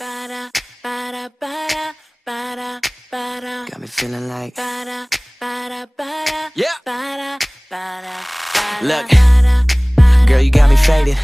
Ba-da, ba-da, ba-da, ba-da, ba-da. Got me feeling like. Ba-da, ba-da, ba-da, Yeah. ba-da, ba-da, ba-da, Look. Girl, you got me faded.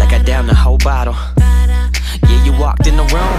Like I downed the whole bottle. Yeah, you walked in the room.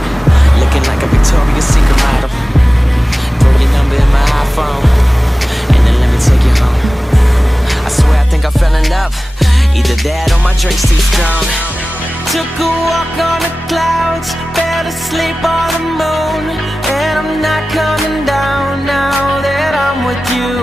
Looking like a Victoria's Secret model. Throw your number in my iPhone. And then let me take you home. I swear I think I fell in love. Either that or my drink's too strong. Took a walk on the clouds. Fell asleep on the moon. And I'm not coming down now that I'm with you.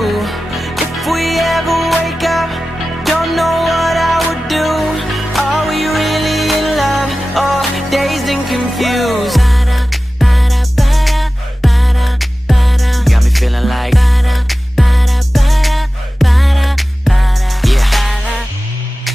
If we ever wake up, don't know what I would do. Are we really in love or dazed and confused? Got me feeling like, Yeah.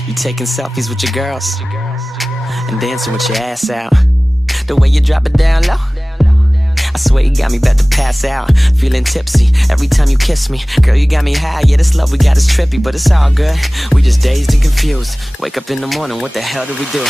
you taking selfies with your girls and dancing with your ass out. The way you drop it down low. I swear you got me about to pass out. Feeling tipsy every time you kiss me. Girl, you got me high. Yeah, this love we got is trippy, but it's all good. We just dazed and confused. Wake up in the morning, what the hell did we do?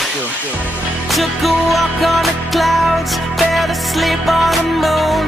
Took a walk on the clouds, fell asleep on the moon.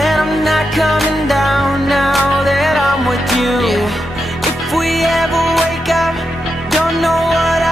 And I'm not coming down now that I'm with you. If we ever wake up, don't know what I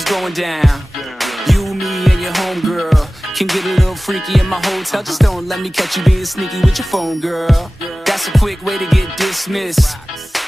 it's going down. You, me, and your homegirl can get a little freaky in my hotel. Just don't let me catch you being sneaky with your phone, girl. That's a quick way to get dismissed.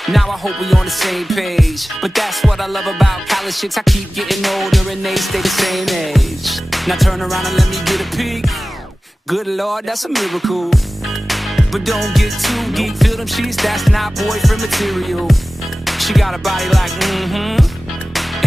Now I hope we on the same page. But that's what I love about college chicks. I keep getting older and they stay the same age. Now turn around and let me get a peek. Good lord, that's a miracle. But don't get too geek. Feel them sheets, that's not boyfriend material. She got a body like, mm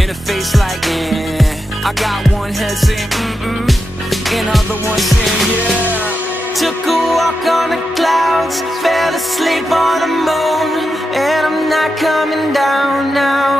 And a face like, eh. I got one head saying, mm mm. And other one saying, yeah. Took a walk on the clouds, fell asleep on the moon, and I'm not coming down now